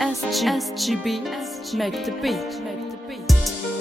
SG, SGB, make the beat. Make the beat.